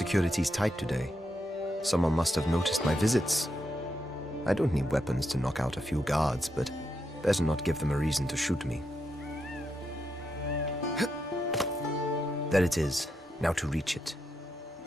Security's tight today. Someone must have noticed my visits. I don't need weapons to knock out a few guards, but better not give them a reason to shoot me. There it is. Now to reach it.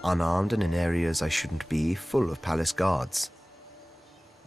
Unarmed and in areas I shouldn't be, full of palace guards.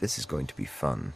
This is going to be fun.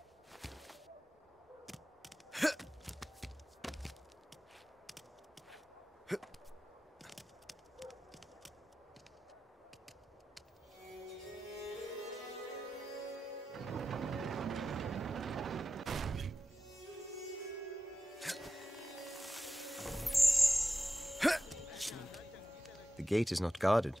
gate is not guarded.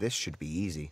This should be easy.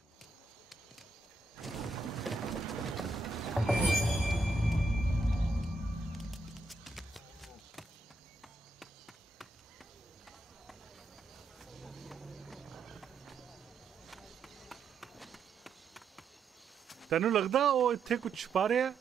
ਤੈਨੂੰ ਲੱਗਦਾ ਉਹ ਇੱਥੇ ਕੁਝ ਛੁਪਾ ਰਿਹਾ ਹੈ?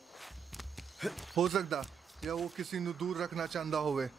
ਹੋ ਸਕਦਾ ਜਾਂ ਉਹ ਕਿਸੇ ਨੂੰ ਦੂਰ ਰੱਖਣਾ ਚਾਹੁੰਦਾ ਹੋਵੇ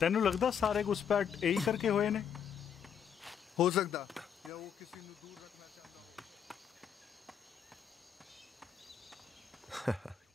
ਤੈਨੂੰ ਲੱਗਦਾ ਸਾਰੇ ਘੁਸਪੈਠ ਇਹੀ ਕਰਕੇ ਹੋਏ ਨੇ ਹੋ ਸਕਦਾ ਜਾਂ ਉਹ ਕਿਸੇ ਨੂੰ ਦੂਰ ਰੱਖਣਾ ਚਾਹੁੰਦਾ ਹੋਵੇ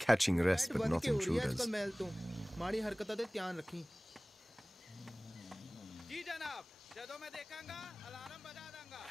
Catching rest, but ਬਣ not ਕੇ ਹੋ ਰਹੀ ਹੈ ਅੱਜ intruders. ਕੱਲ੍ਹ ਮਹਿਲ ਤੋਂ ਮਾੜੀ ਹਰਕਤਾਂ ਤੇ ਧਿਆਨ ਰੱਖੀ ਜੀ ਜਨਾਬ ਜਦੋਂ ਮੈਂ ਦੇਖਾਂਗਾ ਅਲਾਰਮ ਬਜਾ ਦਾਂਗਾ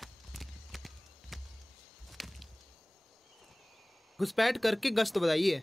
घुसपैठ करके गश्त ਵਧਾਈ ਹੈ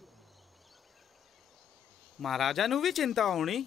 ਮਹਾਰਾਜਾ ਨੂੰ ਵੀ ਚਿੰਤਾ ਹੋਣੀ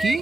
ਕੀ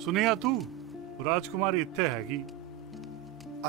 ਸੁਨੇਹਾ ਤੂੰ ਰਾਜਕੁਮਾਰੀ ਇੱਥੇ ਹੈਗੀ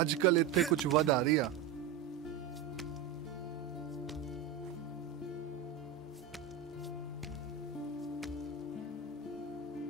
ਅੱਜ ਕੱਲ ਇੱਥੇ ਕੁਝ ਵੱਧ ਆ ਰਹੀ ਆ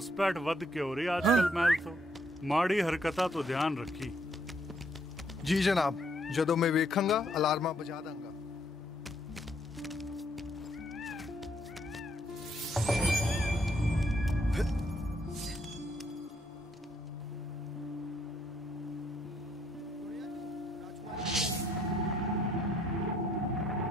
घुसपैठ वध के हो रही आजकल हाँ? तो। माड़ी हरकता तो ध्यान रखी। जी जनाब जदों मैं वेखूँगा अलार्मा बजा दंगा।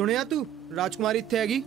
ਸੁਣਿਆ ਤੂੰ ਰਾਜਕੁਮਾਰੀ ਇੱਥੇ ਹੈਗੀ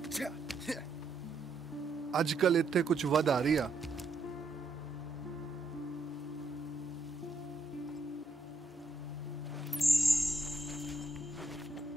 ਅੱਜ ਕੱਲ ਇੱਥੇ ਕੁਝ ਵਧ ਆ ਰਹੀ ਆ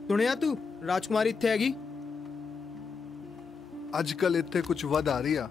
ਸੁਣਿਆ ਤੂੰ ਰਾਜਕੁਮਾਰੀ ਇੱਥੇ ਹੈਗੀ ਅੱਜ ਕੱਲ ਇੱਥੇ ਕੁਝ ਵਧ ਆ ਰਹੀ ਆ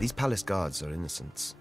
These palace guards are innocents.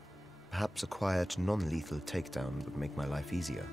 Perhaps a quiet, non lethal takedown would make my life easier.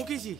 Okay ji.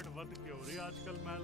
घबराहट वध के हो रही आजकल मैं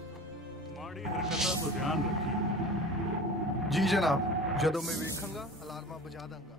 माड़ी हरकत को ध्यान रखी। जी जनाब, जदों मैं देखूँगा अलार्मा बजा दूँगा।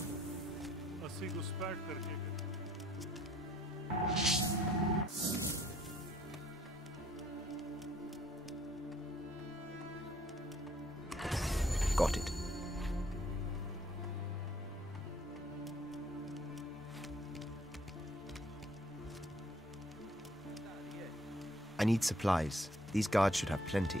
I need supplies. These guards should have plenty.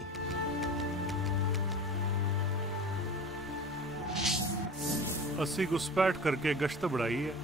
अस्सी घुसपैठ करके गश्त बढ़ाई है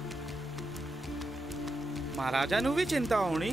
महाराजा नु भी चिंता होनी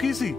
easy.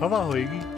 Hava Hoigi.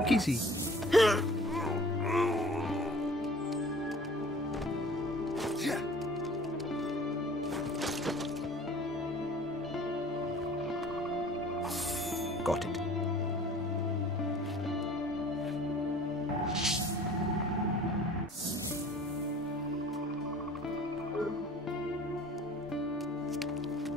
Çok easy.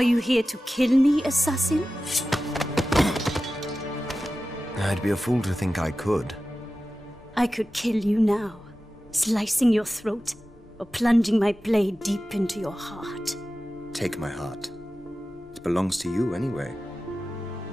Are you here to kill me, assassin? I'd be a fool to think I could. I could kill you now, slicing your throat or plunging my blade deep into your heart. Take my heart. It belongs to you anyway.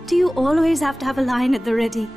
Do you always have to have a line at the ready?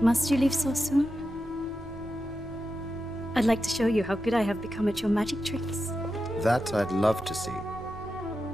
Must you leave so soon? I'd like to show you how good I have become at your magic tricks. That I'd love to see.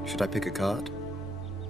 Should I pick a card?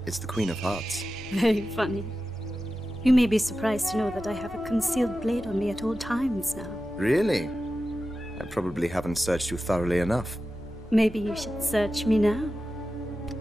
It's the Queen of Hearts. Very funny. You may be surprised to know that I have a concealed blade on me at all times now. Really? I probably haven't searched you thoroughly enough. Maybe you should search me now.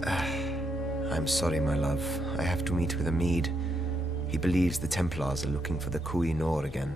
I'm sorry, my love. I have to meet with Hamid. He believes the Templars are looking for the Koh-i-Noor again.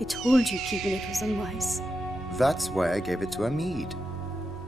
I told you keeping it was unwise. That's why I gave it to Hamid.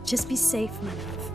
Just be safe, my love.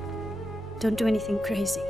Don't do anything crazy.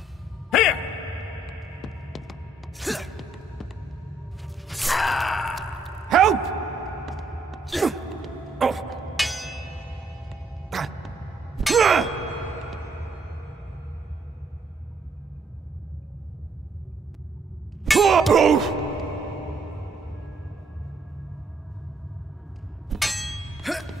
嘿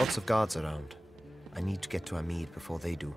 Lots of guards around. I need to get to Hamid before they do.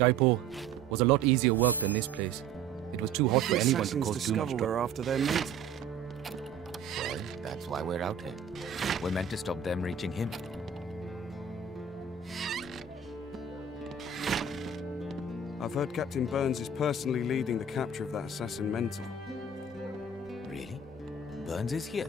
Jaipur was a lot easier work than this place. It was too hot for anyone to cause too much trouble. after their meat. Well, that's why we're out here. We're meant to stop them reaching him. I've heard Captain Burns is personally leading the capture of that assassin mentor. Really? Burns is here?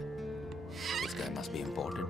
This guy must be important.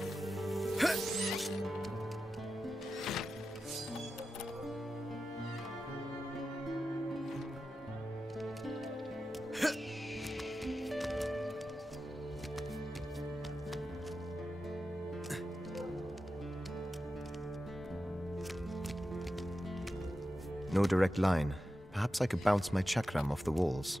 No direct line. Perhaps I could bounce my chakram off the walls.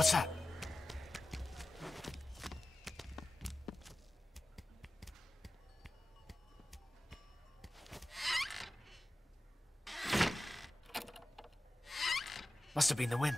What's that? Must have been the wind.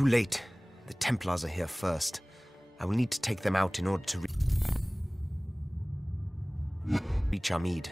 Too late. The Templars are here first. I will need to take them out in order to re- reach Hamid.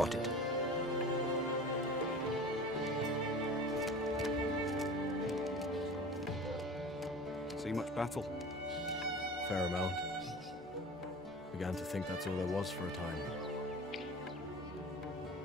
Got it. See much battle? Fair amount. Began to think that's all there was for a time.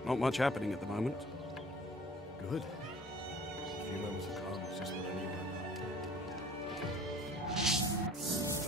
Not much happening at the moment. Good. A few moments of calm is just what I need.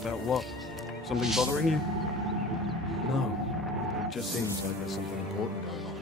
About what? Something bothering you? No. It seems like there's something important going on.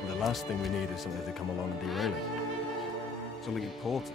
And the last thing we need is something to come along and derail it. Something important?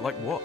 Like what?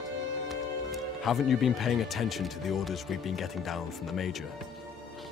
Haven't you been paying attention to the orders we've been getting down from the Major?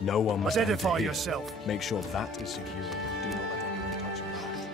No one must Identify enter here. yourself. Make sure that is secure. Do not let anyone touch that.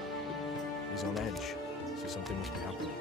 He's on edge, so something must be happening.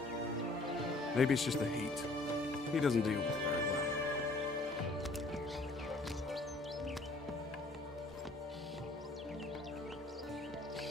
Maybe it's just the heat. He doesn't deal with it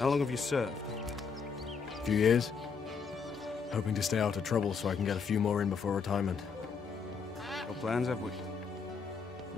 How long have you served? A few years. Hoping to stay out of trouble so I can get a few more in before retirement. What plans, have we?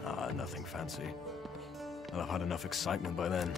Nah, nothing fancy. I'll have had enough excitement by then.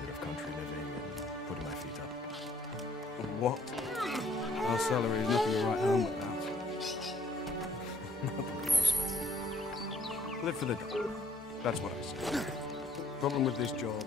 Bit of country living and putting my feet up. What? Our salary is nothing to write home about. Live for the dollar. That's what I say. Problem with this job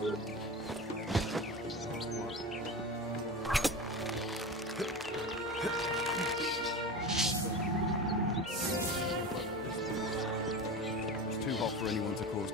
is...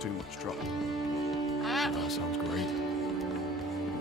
too much trouble. Ah. That sounds great.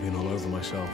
Being all over myself.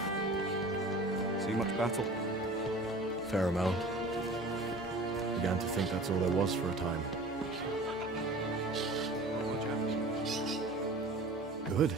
See much battle? Fair amount. Began to think that's all there was for a time. Good.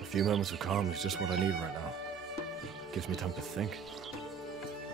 A few moments of calm is just what I need right now. Gives me time to think.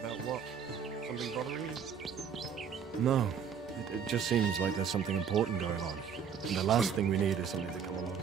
About what? Something bothering you? No, it, just seems like there's something important going on. And the last thing we need is something to come along.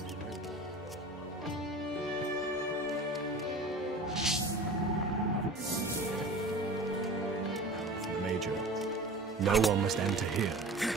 Major, no one must enter here.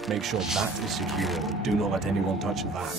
Make sure that is secure. Do not let anyone touch that.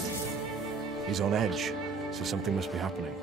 He's on edge, so something must be happening.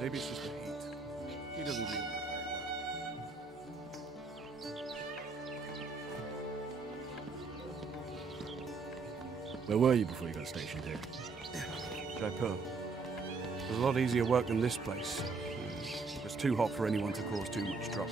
Maybe it's just Where were you before you got stationed here? Jaipur. It was a lot easier work than this place. It's too hot for anyone to cause too much trouble.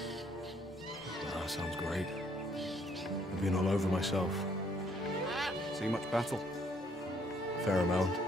Ah, sounds great. I've been all over myself. See much battle? Fair amount.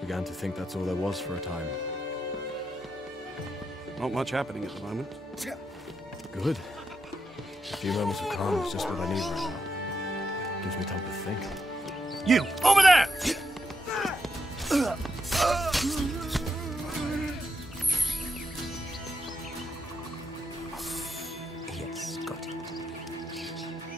Began to think that's all there was for a time. Not much happening at the moment. Good. A few moments of calm is just what I need right now. Gives me time to think. You, over there!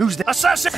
Who's the assassin?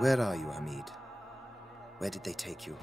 Where are you, Hamid? Where did they take you?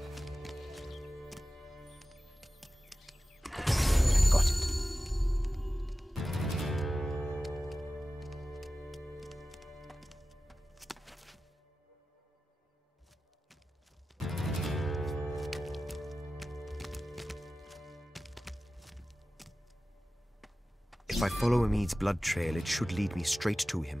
If I follow Hamid's blood trail, it should lead me straight to him.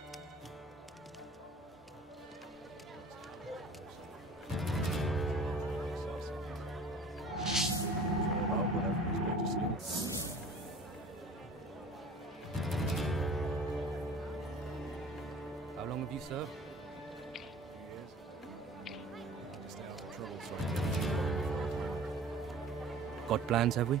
Got plans, have we?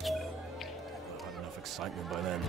I've had enough excitement by then.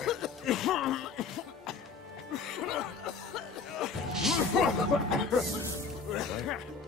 ਮੇਰੀ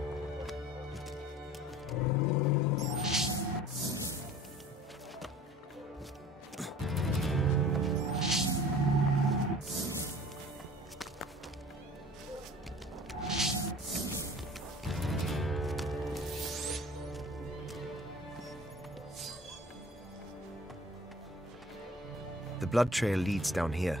blood trail leads down here.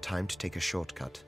Time to take a shortcut.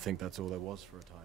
Think that's all there was for a time.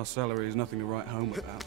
Our salary is nothing to write home about.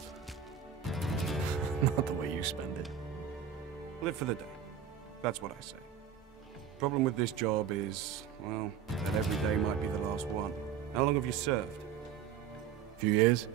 Not the way you spend it. Live for the day. That's what I say. Problem with this job is, well, that every day might be the last one. How long have you served? A few years.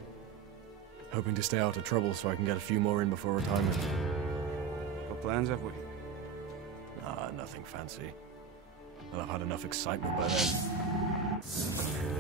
Hoping to stay out of trouble so I can get a few more in before retirement. What plans, have we? Nah, nothing fancy. Well, I've had enough excitement by then.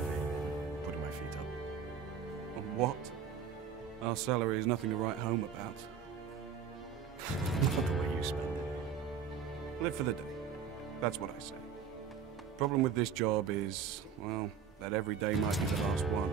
What? Our salary is nothing to write home about. Not the way you spend it. Live for the day. That's what I say. Problem with this job is, well, that every day might be the last one.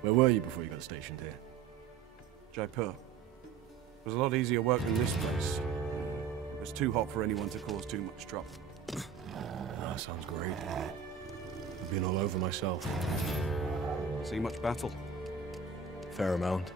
Where were you before you got stationed here? Jaipur. It was a lot easier work than this place. It was too hot for anyone to cause too much trouble. Ah, sounds great. I've been all over myself. See much battle? Fair amount.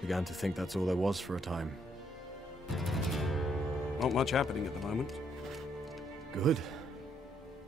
Began to think that's all there was for a time. Not much happening at the moment. Good.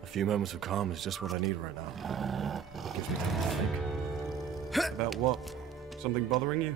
A few moments of calm is just what I need right now. It gives me time to think. About what? Something bothering you?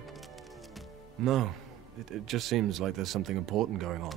No. It, it just seems like there's something important going on.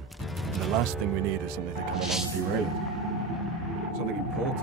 And the last thing we need is something to come along and derail it. Something important?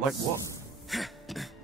Like what?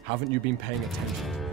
Haven't you been paying attention?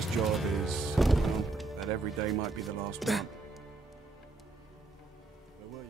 This job is, well, that every day might be the last one. Where were you?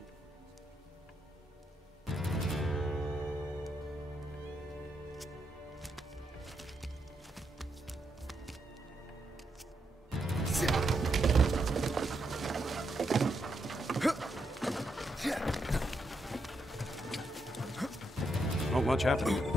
Not much happening.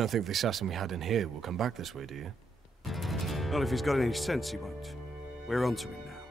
Don't think the assassin we had in here will come back this way, do you? Not if he's got any sense, he won't. We're onto him now.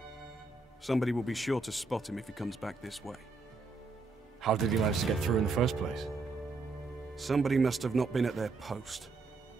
Somebody will be sure to spot him if he comes back this way. How did he manage to get through in the first place? Somebody must have not been at their post.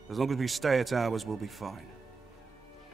As long as we stay at ours, we'll be fine.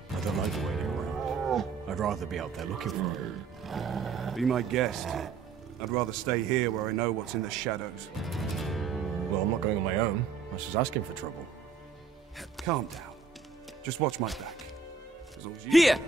I don't like waiting around. I'd rather be out there looking for him. Be my guest. I'd rather stay here where I know what's in the shadows. Well, I'm not going on my own. That's just asking for trouble. Calm down. Just watch my back. As long as you... Here!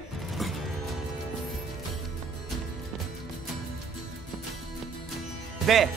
There!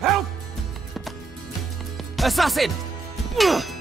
Help! Assassin! Over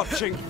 watching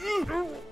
Mm-hmm.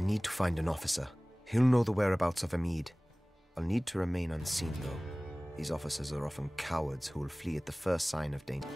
I need to find an officer. He'll know the whereabouts of Hamid. I'll need to remain unseen, though. These officers are often cowards who will flee at the first sign of danger.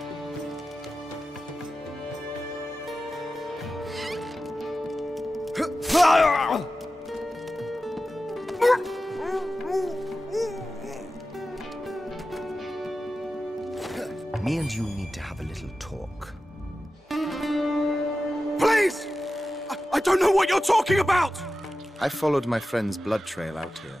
Followed my friend's blood trail out here.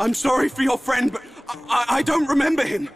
I'm sorry for your friend, but I, I, don't remember him.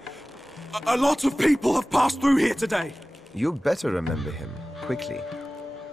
A, a lot of people have passed through here today. You better remember him, quickly.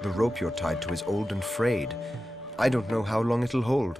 The rope you're tied to is old and frayed. I don't know how long it'll hold.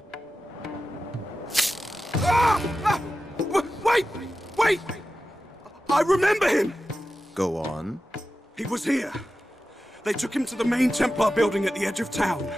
Ah! Ah! Wait! Wait! I remember him! Go on. He was here. They took him to the main Templar building at the edge of town.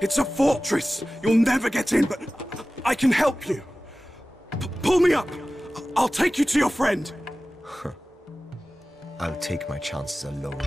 It's a fortress. You'll never get in, but I can help you. P- pull me up. I'll take you to your friend. I'll take my chances alone.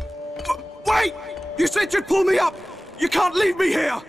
Wait! You said you'd pull me up! You can't leave me here!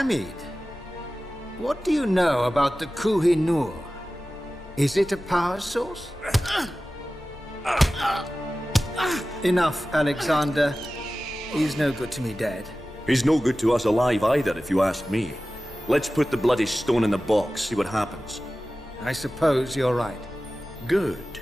Hamid, what do you know about the Koh-i-Noor? Is it a power source? Enough, Alexander. He's no good to me dead. He's no good to us alive either, if you ask me. Let's put the bloody stone in the box, see what happens. I suppose you're right. Good.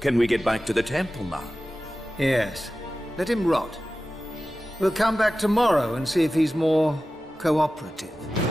Can we get back to the temple now? Yes. Let him rot. We'll come back tomorrow and see if he's more cooperative.